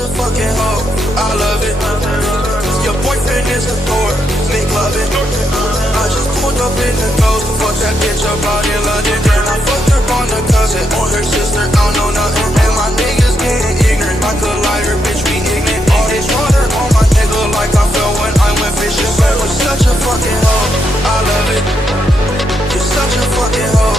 a fucking hoe.